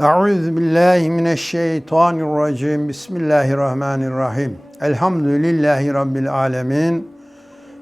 Euzu billahi mineşşeytanirracim. Bismillahirrahmanirrahim. Elhamdülillahi rabbil alamin.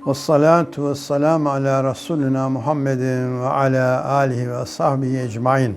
Ves salatu ves selam ala rasulina Muhammedin ve ala alihi ve sahbihi ecmaîn.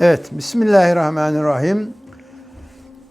Evet, Bismillahirrahmanirrahim.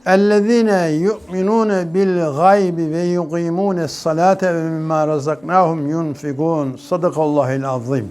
Ellezine yu'minune bil gaybi ve yuqimune salate ve mimma razaknahum yunfikun. Sadakallahu azim.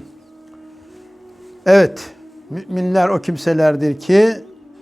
Evet, müminler o kimselerdir ki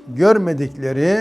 görmedikleri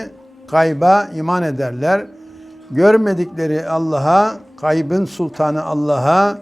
gayba iman ederler. Görmedikleri Allah'a, kaybın sultanı Allah'a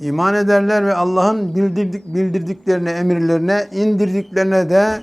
iman ederler ve Allah'ın bildirdik, bildirdiklerine, emirlerine, indirdiklerine de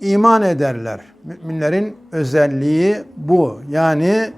iman ederler. Müminlerin özelliği bu. Yani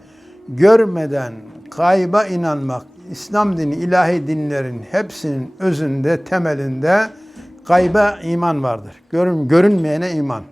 görmeden kayba inanmak, İslam dini, ilahi dinlerin hepsinin özünde, temelinde gayba iman vardır. Görün, görünmeyene iman.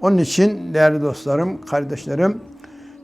Onun için değerli dostlarım, kardeşlerim,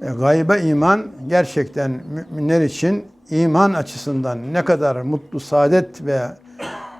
e, gayba iman gerçekten müminler için iman açısından ne kadar mutlu, saadet ve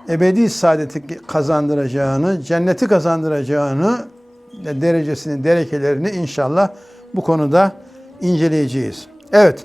ebedi saadeti kazandıracağını, cenneti kazandıracağını derecesini, derekelerini inşallah bu konuda inceleyeceğiz. Evet.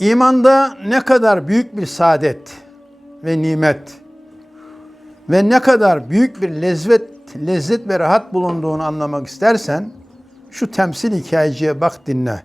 İmanda ne kadar büyük bir saadet ve nimet ve ne kadar büyük bir lezzet, lezzet ve rahat bulunduğunu anlamak istersen şu temsil hikayeciye bak dinle.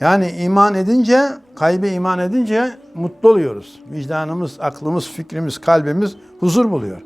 Yani iman edince, kalbe iman edince mutlu oluyoruz. Vicdanımız, aklımız, fikrimiz, kalbimiz huzur buluyor.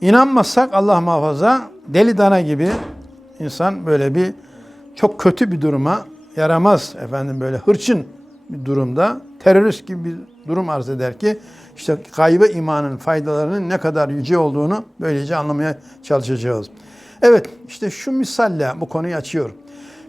İnanmazsak Allah muhafaza deli dana gibi insan böyle bir çok kötü bir duruma yaramaz efendim böyle hırçın bir durumda terörist gibi bir durum arz eder ki işte kaybı imanın faydalarının ne kadar yüce olduğunu böylece anlamaya çalışacağız. Evet işte şu misalle bu konuyu açıyorum.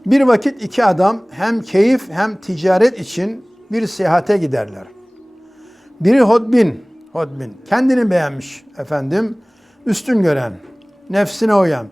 Bir vakit iki adam hem keyif hem ticaret için bir seyahate giderler. Biri hodbin, hodbin kendini beğenmiş efendim üstün gören, nefsine uyan,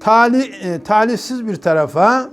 tali, e, talihsiz bir tarafa,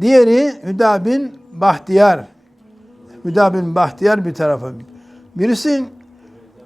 diğeri Hüda bin Bahtiyar, Hüda bin Bahtiyar bir tarafa. Birisi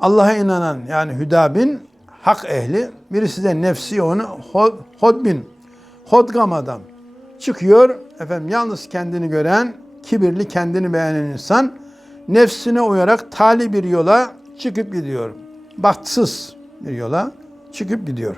Allah'a inanan yani Hüda bin hak ehli, birisi de nefsi onu hod, hodbin, hodgam adam. Çıkıyor efendim yalnız kendini gören, kibirli kendini beğenen insan nefsine uyarak tali bir yola çıkıp gidiyor. Bahtsız bir yola çıkıp gidiyor.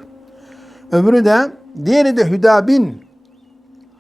Öbürü de diğeri de Hüdabin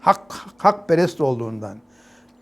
hak hakperest olduğundan,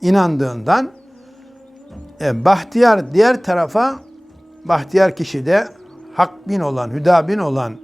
inandığından e, Bahtiyar diğer tarafa Bahtiyar kişi de hak bin olan, Hüdabin olan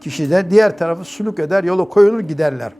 kişi de diğer tarafı suluk eder, yolu koyulur giderler.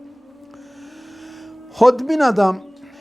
Hodbin adam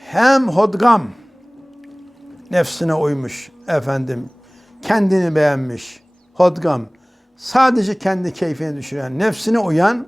hem hodgam nefsine uymuş efendim, kendini beğenmiş, hodgam sadece kendi keyfini düşüren, nefsine uyan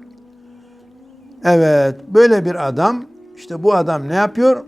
evet böyle bir adam işte bu adam ne yapıyor?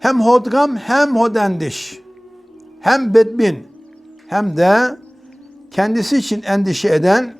Hem hodgam hem hodendiş hem bedbin hem de kendisi için endişe eden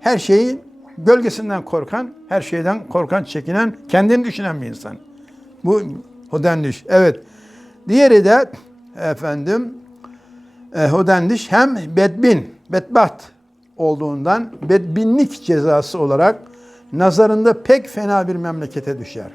her şeyi gölgesinden korkan, her şeyden korkan, çekinen, kendini düşünen bir insan. Bu hodendiş. Evet. Diğeri de efendim e, hodendiş hem bedbin, bedbaht olduğundan bedbinlik cezası olarak nazarında pek fena bir memlekete düşer.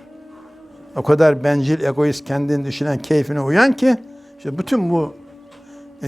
O kadar bencil, egoist, kendini düşünen, keyfine uyan ki işte bütün bu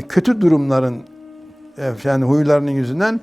kötü durumların e, yani huylarının yüzünden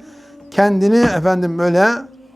kendini efendim böyle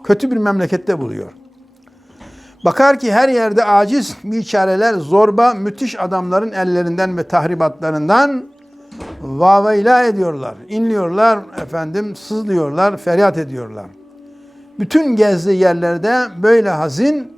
kötü bir memlekette buluyor. Bakar ki her yerde aciz biçareler zorba müthiş adamların ellerinden ve tahribatlarından vaveyla ediyorlar. inliyorlar efendim sızlıyorlar, feryat ediyorlar. Bütün gezdiği yerlerde böyle hazin,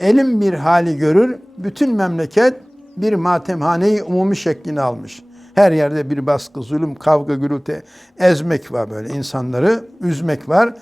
elim bir hali görür. Bütün memleket bir matemhaneyi umumi şeklini almış. Her yerde bir baskı, zulüm, kavga, gürültü, ezmek var böyle insanları, üzmek var.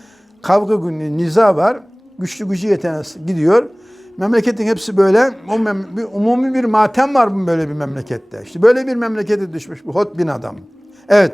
Kavga günü, niza var. Güçlü gücü yetene gidiyor. Memleketin hepsi böyle, umumi bir matem var bu böyle bir memlekette. İşte böyle bir memlekete düşmüş bu hot bin adam. Evet.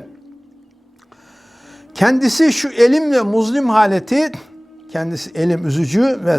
Kendisi şu elim ve muzlim haleti, kendisi elim üzücü ve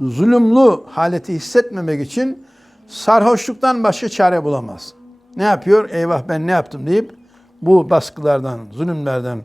zulümlü haleti hissetmemek için sarhoşluktan başka çare bulamaz. Ne yapıyor? Eyvah ben ne yaptım deyip bu baskılardan, zulümlerden,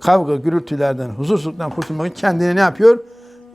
kavga, gürültülerden, huzursuzluktan kurtulmak için kendini ne yapıyor?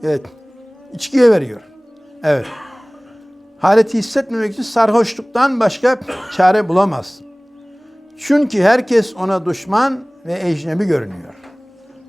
Evet, içkiye veriyor. Evet. Haleti hissetmemek için sarhoşluktan başka çare bulamaz. Çünkü herkes ona düşman ve ecnebi görünüyor.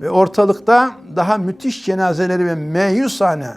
Ve ortalıkta daha müthiş cenazeleri ve meyusane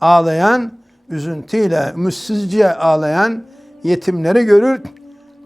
ağlayan, üzüntüyle, ümitsizce ağlayan yetimleri görür,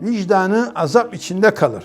vicdanı azap içinde kalır.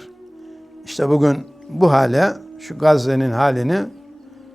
İşte bugün bu hale, şu Gazze'nin halini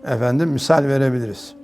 efendim misal verebiliriz.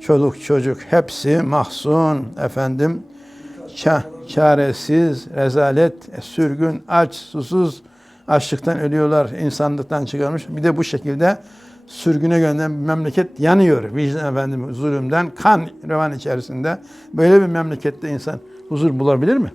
Çoluk çocuk hepsi mahzun efendim ça- çaresiz, rezalet, e, sürgün, aç, susuz, açlıktan ölüyorlar, insanlıktan çıkarmış. Bir de bu şekilde sürgüne gönderen bir memleket yanıyor. Vicdan efendim zulümden, kan revan içerisinde. Böyle bir memlekette insan huzur bulabilir mi?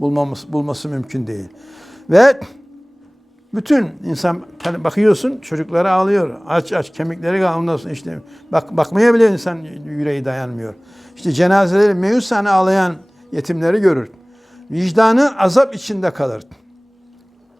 Bulmaması, bulması mümkün değil. Ve bütün insan hani bakıyorsun çocukları ağlıyor. Aç aç kemikleri kalmıyorsun işte. Bak bakmaya bile insan yüreği dayanmıyor. İşte cenazeleri meyusane ağlayan yetimleri görür. Vicdanı azap içinde kalır.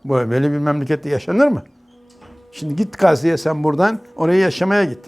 Böyle bir memlekette yaşanır mı? Şimdi git Gazze'ye sen buradan oraya yaşamaya git.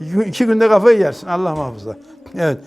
İki, iki günde kafayı yersin Allah muhafaza. Evet.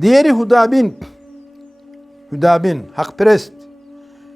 Diğeri Hudabin. Hudabin, hakperest.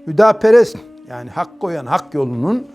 Hüdaperest yani hak koyan hak yolunun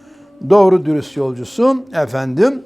doğru dürüst yolcusu efendim.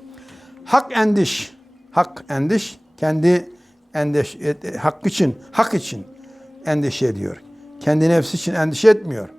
Hak endiş, hak endiş kendi endeş et- hak için, hak için endişe ediyor. Kendi nefsi için endişe etmiyor.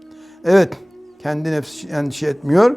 Evet, kendi nefsi için endişe etmiyor.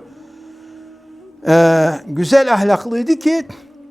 Ee, güzel ahlaklıydı ki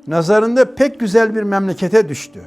nazarında pek güzel bir memlekete düştü.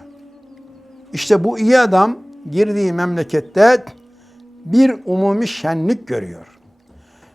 İşte bu iyi adam girdiği memlekette bir umumi şenlik görüyor.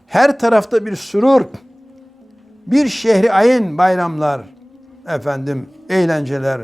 Her tarafta bir sürur, bir şehri ayın bayramlar, efendim eğlenceler,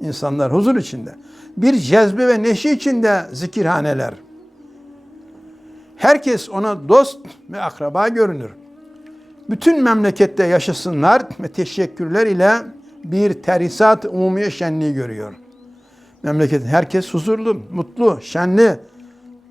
insanlar huzur içinde. Bir cezbe ve neşe içinde zikirhaneler. Herkes ona dost ve akraba görünür. Bütün memlekette yaşasınlar ve teşekkürler ile bir terisat umumiye şenliği görüyor. Memleketin herkes huzurlu, mutlu, şenli.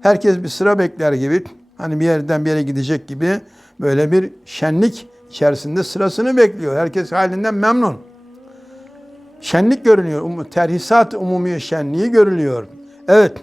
Herkes bir sıra bekler gibi. Hani bir yerden bir yere gidecek gibi böyle bir şenlik içerisinde sırasını bekliyor. Herkes halinden memnun. Şenlik görünüyor. Um, terhisat umumiye şenliği görülüyor. Evet.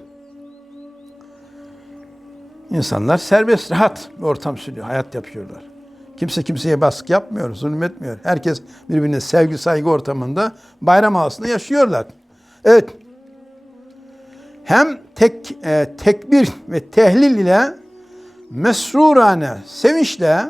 İnsanlar serbest, rahat bir ortam sürüyor, hayat yapıyorlar. Kimse kimseye baskı yapmıyor, zulmetmiyor. Herkes birbirine sevgi, saygı ortamında bayram havasında yaşıyorlar. Evet. Hem tek e, tekbir ve tehlil ile mesrurane, sevinçle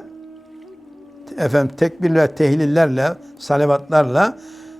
efendim tekbirler, tehlillerle, salavatlarla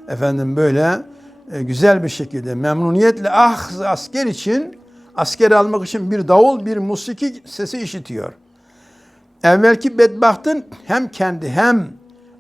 efendim böyle e, güzel bir şekilde memnuniyetle ah asker için asker almak için bir davul, bir musiki sesi işitiyor. Evvelki bedbahtın hem kendi hem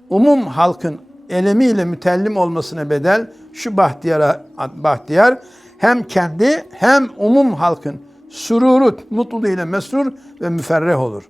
umum halkın elemiyle mütellim olmasına bedel şu bahtiyara bahtiyar hem kendi hem umum halkın sururu, mutluluğuyla mesrur ve müferreh olur.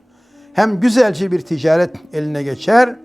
Hem güzelce bir ticaret eline geçer,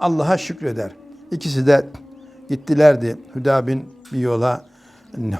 Allah'a şükreder. İkisi de gittilerdi Hüda bin bir yola,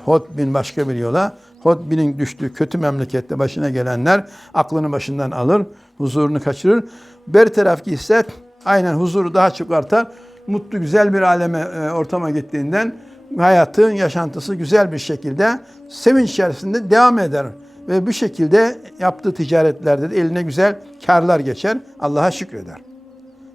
Hod bin başka bir yola. Hod binin düştüğü kötü memlekette başına gelenler aklını başından alır, huzurunu kaçırır. Bir taraf ise aynen huzuru daha çok artar. Mutlu güzel bir aleme e, ortama gittiğinden hayatın yaşantısı güzel bir şekilde sevinç içerisinde devam eder. Ve bu şekilde yaptığı ticaretlerde de eline güzel karlar geçer. Allah'a şükreder.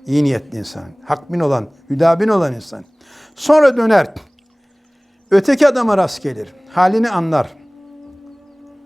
İyi niyetli insan, hakmin olan, hüdabin olan insan. Sonra döner. Öteki adama rast gelir. Halini anlar.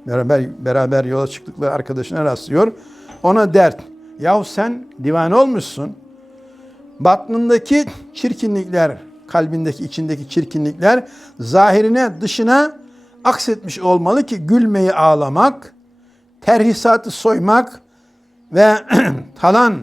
Beraber, beraber yola çıktıkları arkadaşına rastlıyor. Ona dert. Yahu sen divane olmuşsun. Batnındaki çirkinlikler, kalbindeki, içindeki çirkinlikler zahirine, dışına aksetmiş olmalı ki gülmeyi ağlamak, terhisatı soymak ve talan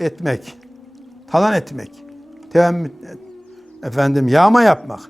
etmek. Talan etmek. Tevemmüt, efendim yağma yapmak.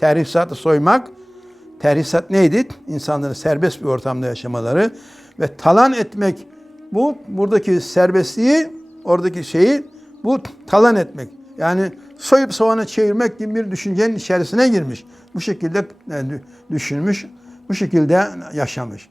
Terhisatı soymak. Terhisat neydi? İnsanların serbest bir ortamda yaşamaları ve talan etmek. Bu buradaki serbestliği, oradaki şeyi bu talan etmek. Yani soyup soğana çevirmek gibi bir düşüncenin içerisine girmiş. Bu şekilde düşünmüş, bu şekilde yaşamış.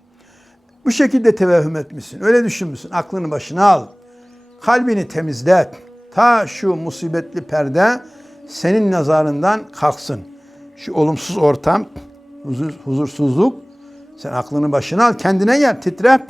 Bu şekilde tevehüm etmişsin, öyle düşünmüşsün. Aklını başına al. Kalbini temizle. Ta şu musibetli perde senin nazarından kalksın. Şu olumsuz ortam huzur, huzursuzluk. Sen aklını başına al, kendine gel, titre.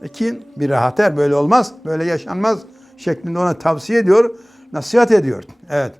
Peki bir rahat er, böyle olmaz, böyle yaşanmaz şeklinde ona tavsiye ediyor, nasihat ediyor. Evet.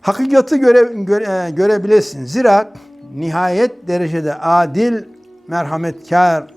Hakikati göre, göre, görebilesin. Zira nihayet derecede adil, merhametkar,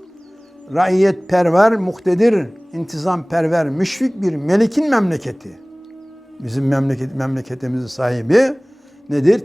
raiyetperver, muktedir, intizamperver, müşfik bir melikin memleketi. Bizim memleket, memleketimizin sahibi nedir?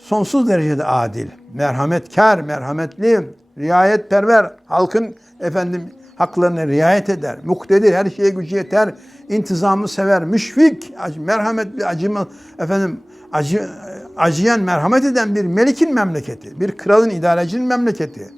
Sonsuz derecede adil, merhametkar, merhametli, riayetperver, halkın efendim haklarına riayet eder, muktedir, her şeye gücü yeter, intizamı sever, müşfik, merhametli, acıma, efendim acı, acıyan, merhamet eden bir melikin memleketi, bir kralın, idarecinin memleketi.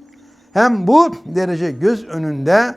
Hem bu derece göz önünde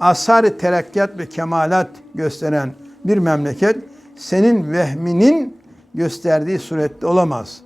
asar-ı terakkiyat ve kemalat gösteren bir memleket senin vehminin gösterdiği surette olamaz.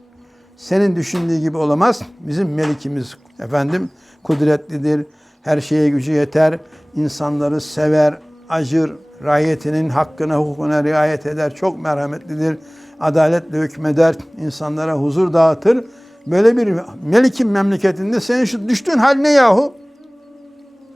Senin düşündüğü gibi olamaz. Bizim melikimiz efendim kudretlidir. Her şeye gücü yeter. insanları sever, acır, raiyetinin hakkına, hukukuna riayet eder. Çok merhametlidir. Adaletle hükmeder. insanlara huzur dağıtır. Böyle bir melikin memleketinde senin şu düştüğün hal ne yahu?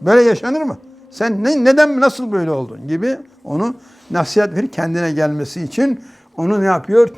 Böyle yaşanır mı? Sen ne, neden nasıl böyle oldun gibi onu nasihat ver kendine gelmesi için onu ne yapıyor?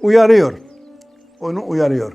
Uyarıyor. Onu uyarıyor.